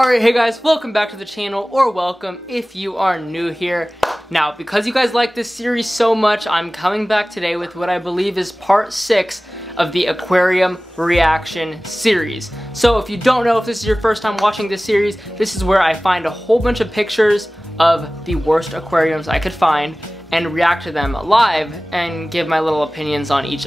Alright, hey guys, welcome back to the channel, or welcome if you are new here. Now, because you guys like this series so much, I'm coming back today with what I believe is part 6 of the aquarium reaction series. So if you don't know if this is your first time watching this series, this is where I find a whole bunch of pictures of the worst aquariums I could find and react to them live and give my little opinions on each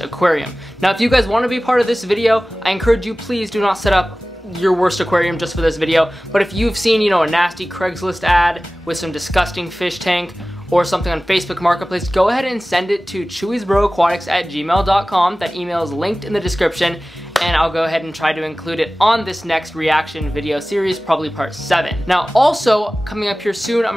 aquarium. Now if you guys want to be part of this video, I encourage you please do not set up your worst aquarium just for this video, but if you've seen, you know, a nasty Craigslist ad with some disgusting fish tank or something on Facebook Marketplace, go ahead and send it to chewysbroaquatics at gmail.com. That email is linked in the description and I'll go ahead and try to include it on this next reaction video series, probably part 7. Now also, coming up here soon, I'm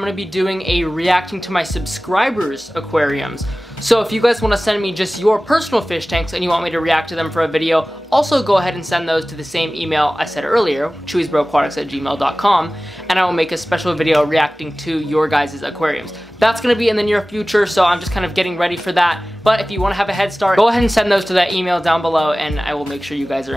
going to be doing a reacting to my subscribers aquariums. So if you guys want to send me just your personal fish tanks and you want me to react to them for a video, also go ahead and send those to the same email I said earlier, chewysbroaquatics at gmail.com, and I will make a special video reacting to your guys' aquariums. That's going to be in the near future, so I'm just kind of getting ready for that. But if you want to have a head start, go ahead and send those to that email down below and I will make sure you guys are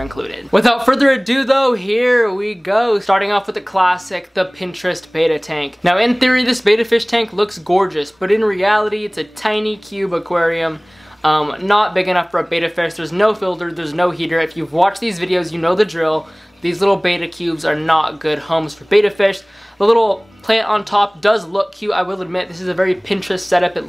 included. Without further ado though, here we go. Starting off with the classic, the Pinterest betta tank. Now in theory, this betta fish tank looks gorgeous, but in reality, it's a tiny cube aquarium. Um, not big enough for a betta fish. There's no filter, there's no heater. If you've watched these videos, you know the drill. These little betta cubes are not good homes for betta fish. The little plant on top does look cute, I will admit. This is a very Pinterest setup. It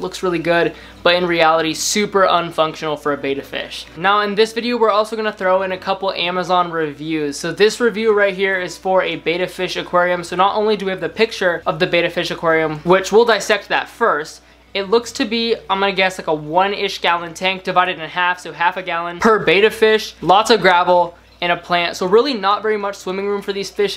looks really good, but in reality, super unfunctional for a betta fish. Now in this video, we're also gonna throw in a couple Amazon reviews. So this review right here is for a betta fish aquarium. So not only do we have the picture of the betta fish aquarium, which we'll dissect that first, it looks to be, I'm gonna guess, like a one-ish gallon tank divided in half, so half a gallon per betta fish, lots of gravel, and a plant. So really not very much swimming room for these fish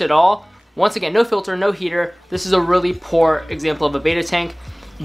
at all. Once again, no filter, no heater. This is a really poor example of a betta tank.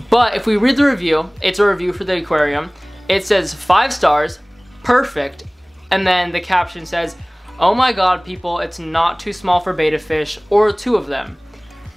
But if we read the review, it's a review for the aquarium. It says five stars, perfect, and then the caption says, oh my god people, it's not too small for betta fish, or two of them.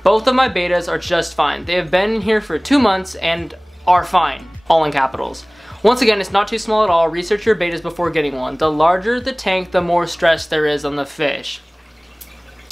Both of my bettas are just fine. They have been in here for two months and are fine, all in capitals. Once again, it's not too small at all. Research your bettas before getting one. The larger the tank, the more stress there is on the fish.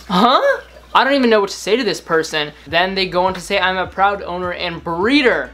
Huh? I don't even know what to say to this person. Then they go on to say, I'm a proud owner and breeder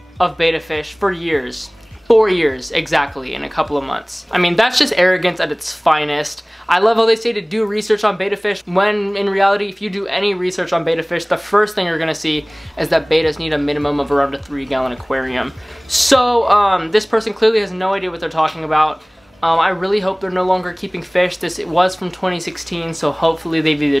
of betta fish for years. Four years, exactly, in a couple of months. I mean, that's just arrogance at its finest. I love how they say to do research on betta fish, when in reality, if you do any research on betta fish, the first thing you're gonna see is that bettas need a minimum of around a three gallon aquarium. So, um, this person clearly has no idea what they're talking about. Um, I really hope they're no longer keeping fish. This it was from 2016, so hopefully they've either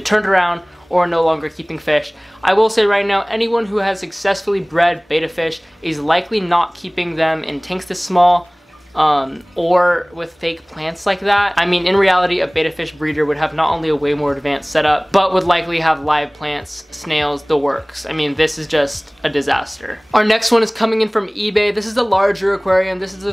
turned around or no longer keeping fish. I will say right now, anyone who has successfully bred betta fish is likely not keeping them in tanks this small um, or with fake plants like that. I mean, in reality, a betta fish breeder would have not only a way more advanced setup, but would likely have live plants, snails, the works. I mean, this is just a disaster. Our next one is coming in from eBay. This is a larger aquarium. This is a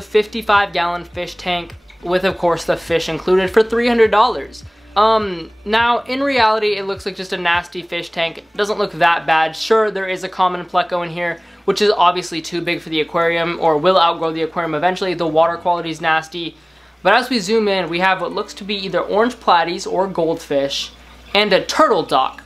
55 gallon fish tank with of course the fish included for $300. Um, now in reality it looks like just a nasty fish tank. It doesn't look that bad. Sure, there is a common pleco in here, which is obviously too big for the aquarium or will outgrow the aquarium eventually. The water quality is nasty. But as we zoom in, we have what looks to be either orange platies or goldfish and a turtle dock,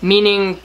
meaning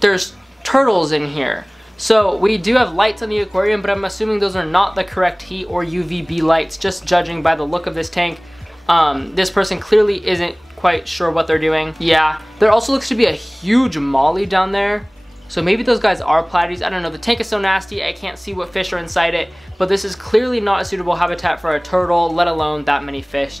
there's turtles in here. So we do have lights on the aquarium, but I'm assuming those are not the correct heat or UVB lights, just judging by the look of this tank. Um, this person clearly isn't quite sure what they're doing. Yeah, there also looks to be a huge molly down there. So maybe those guys are platies. I don't know. The tank is so nasty, I can't see what fish are inside it. But this is clearly not a suitable habitat for a turtle, let alone that many fish,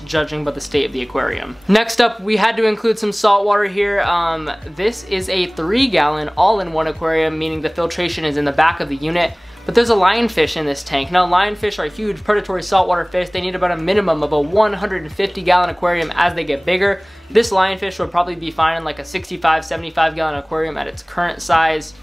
judging by the state of the aquarium. Next up, we had to include some salt water here. Um, this is a three gallon all-in-one aquarium, meaning the filtration is in the back of the unit. But there's a lionfish in this tank. Now lionfish are huge predatory saltwater fish. They need about a minimum of a 150 gallon aquarium as they get bigger. This lionfish would probably be fine in like a 65, 75 gallon aquarium at its current size.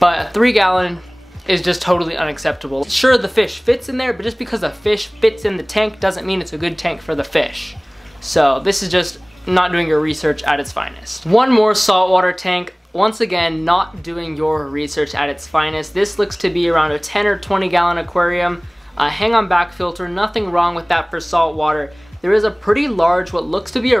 But a three gallon is just totally unacceptable. Sure, the fish fits in there, but just because a fish fits in the tank doesn't mean it's a good tank for the fish. So this is just not doing your research at its finest. One more saltwater tank. Once again, not doing your research at its finest. This looks to be around a 10 or 20 gallon aquarium. Uh, hang on back filter, nothing wrong with that for salt water. There is a pretty large, what looks to be a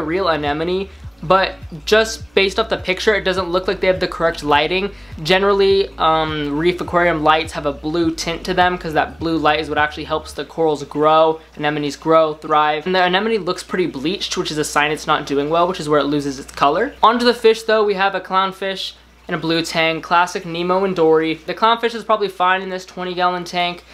real anemone, but just based off the picture, it doesn't look like they have the correct lighting. Generally, um, reef aquarium lights have a blue tint to them because that blue light is what actually helps the corals grow, anemones grow, thrive. And the anemone looks pretty bleached, which is a sign it's not doing well, which is where it loses its color. Onto the fish though, we have a clownfish in a blue tang, classic Nemo and Dory. The clownfish is probably fine in this 20 gallon tank,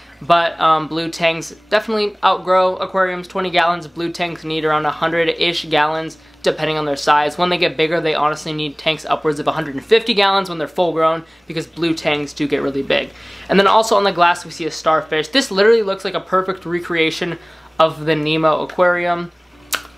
but um, blue tangs definitely outgrow aquariums 20 gallons. Blue tangs need around 100-ish gallons depending on their size. When they get bigger, they honestly need tanks upwards of 150 gallons when they're full grown because blue tangs do get really big. And then also on the glass, we see a starfish. This literally looks like a perfect recreation of the Nemo aquarium,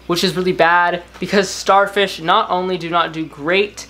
which is really bad because starfish not only do not do great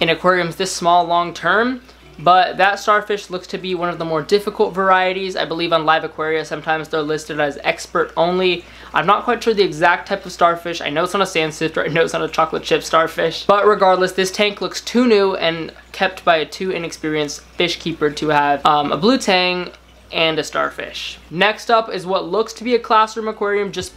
in aquariums this small long term, but that starfish looks to be one of the more difficult varieties. I believe on Live Aquaria sometimes they're listed as expert only. I'm not quite sure the exact type of starfish. I know it's not a sand sifter, I know it's not a chocolate chip starfish. But regardless, this tank looks too new and kept by a too inexperienced fish keeper to have um, a blue tang and a starfish. Next up is what looks to be a classroom aquarium just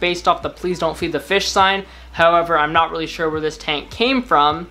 based off the please don't feed the fish sign. However, I'm not really sure where this tank came from.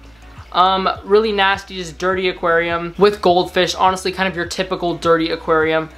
Um, really nasty, just dirty aquarium with goldfish. Honestly, kind of your typical dirty aquarium.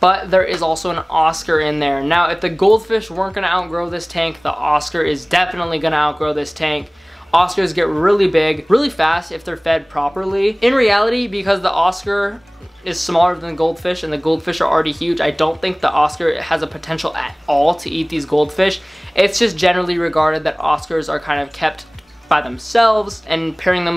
But there is also an Oscar in there. Now, if the goldfish weren't going to outgrow this tank, the Oscar is definitely going to outgrow this tank. Oscars get really big, really fast if they're fed properly. In reality, because the Oscar is smaller than the goldfish and the goldfish are already huge, I don't think the Oscar has a potential at all to eat these goldfish. It's just generally regarded that Oscars are kind of kept by themselves and pairing them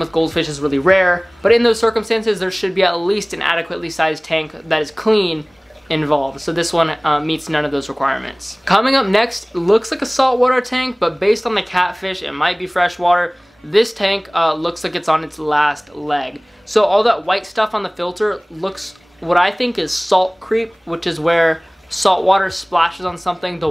with goldfish is really rare. But in those circumstances, there should be at least an adequately sized tank that is clean involved. So this one uh, meets none of those requirements. Coming up next, looks like a saltwater tank, but based on the catfish, it might be freshwater. This tank uh, looks like it's on its last leg. So all that white stuff on the filter looks what I think is salt creep, which is where salt water splashes on something, the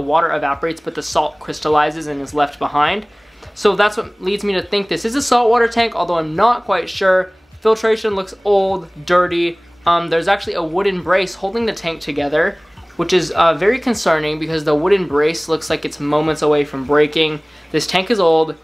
water evaporates, but the salt crystallizes and is left behind. So that's what leads me to think this is a saltwater tank, although I'm not quite sure. Filtration looks old, dirty. Um, there's actually a wooden brace holding the tank together, which is uh, very concerning because the wooden brace looks like it's moments away from breaking. This tank is old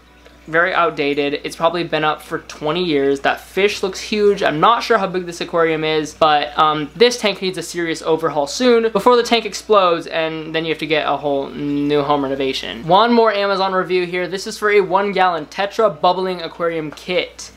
very outdated. It's probably been up for 20 years. That fish looks huge. I'm not sure how big this aquarium is, but um, this tank needs a serious overhaul soon before the tank explodes and then you have to get a whole new home renovation. One more Amazon review here. This is for a one gallon Tetra bubbling aquarium kit.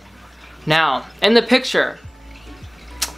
Now, in the picture,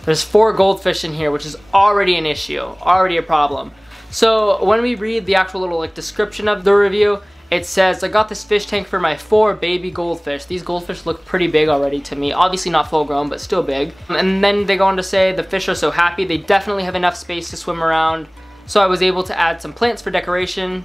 there's four goldfish in here, which is already an issue, already a problem. So when we read the actual little like description of the review, it says, I got this fish tank for my four baby goldfish. These goldfish look pretty big already to me. Obviously not full grown, but still big. And then they go on to say, the fish are so happy. They definitely have enough space to swim around. So I was able to add some plants for decoration.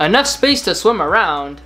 Enough space to swim around?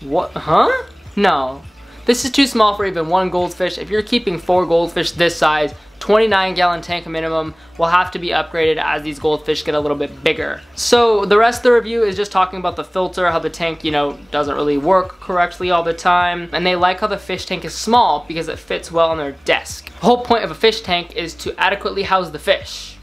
What, huh? No. This is too small for even one goldfish. If you're keeping four goldfish this size, 29 gallon tank minimum will have to be upgraded as these goldfish get a little bit bigger. So the rest of the review is just talking about the filter, how the tank, you know, doesn't really work correctly all the time. And they like how the fish tank is small because it fits well on their desk. The whole point of a fish tank is to adequately house the fish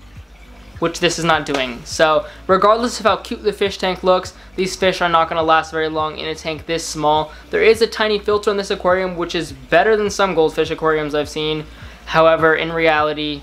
which this is not doing. So regardless of how cute the fish tank looks, these fish are not going to last very long in a tank this small. There is a tiny filter in this aquarium, which is better than some goldfish aquariums I've seen. However, in reality,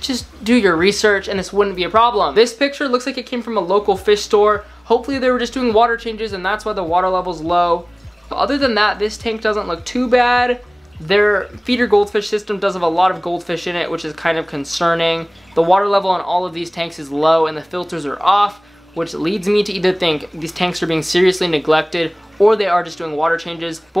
just do your research and this wouldn't be a problem. This picture looks like it came from a local fish store. Hopefully they were just doing water changes and that's why the water level's low. But other than that, this tank doesn't look too bad. Their feeder goldfish system does have a lot of goldfish in it, which is kind of concerning. The water level on all of these tanks is low and the filters are off, which leads me to either think these tanks are being seriously neglected or they are just doing water changes. But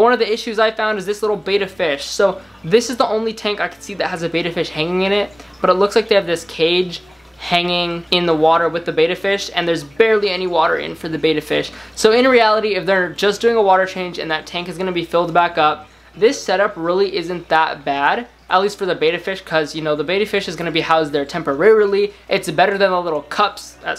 one of the issues I found is this little betta fish. So this is the only tank I can see that has a betta fish hanging in it, but it looks like they have this cage hanging in the water with the betta fish and there's barely any water in for the betta fish. So in reality, if they're just doing a water change and that tank is gonna be filled back up, this setup really isn't that bad at least for the betta fish because you know the betta fish is going to be housed there temporarily. It's better than the little cups at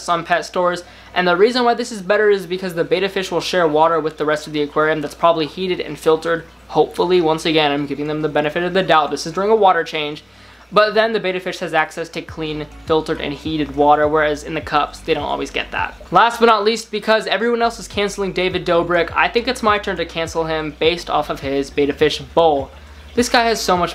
some pet stores. And the reason why this is better is because the betta fish will share water with the rest of the aquarium that's probably heated and filtered hopefully. Once again i'm giving them the benefit of the doubt. This is during a water change. But then the betta fish has access to clean, filtered, and heated water, whereas in the cups, they don't always get that. Last but not least, because everyone else is canceling David Dobrik, I think it's my turn to cancel him based off of his betta fish bowl. This guy has so much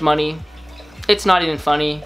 money. It's not even funny.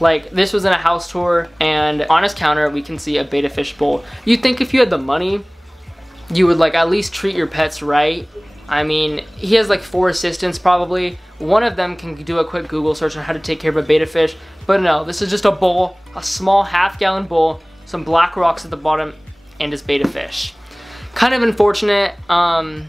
Like, this was in a house tour, and on his counter, we can see a betta fish bowl. You'd think if you had the money, you would, like, at least treat your pets right. I mean, he has, like, four assistants, probably. One of them can do a quick Google search on how to take care of a betta fish. But no, this is just a bowl, a small half-gallon bowl, some black rocks at the bottom, and his betta fish. Kind of unfortunate. Um,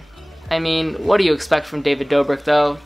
I mean, what do you expect from David Dobrik, though?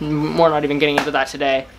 We're not even getting into that today.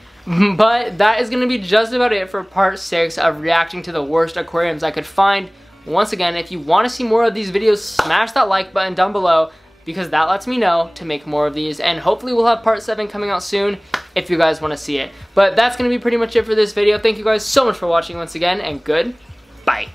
But that is going to be just about it for part 6 of reacting to the worst aquariums I could find. Once again, if you want to see more of these videos, smash that like button down below because that lets me know to make more of these and hopefully we'll have part 7 coming out soon if you guys want to see it. But that's going to be pretty much it for this video. Thank you guys so much for watching once again and good bye.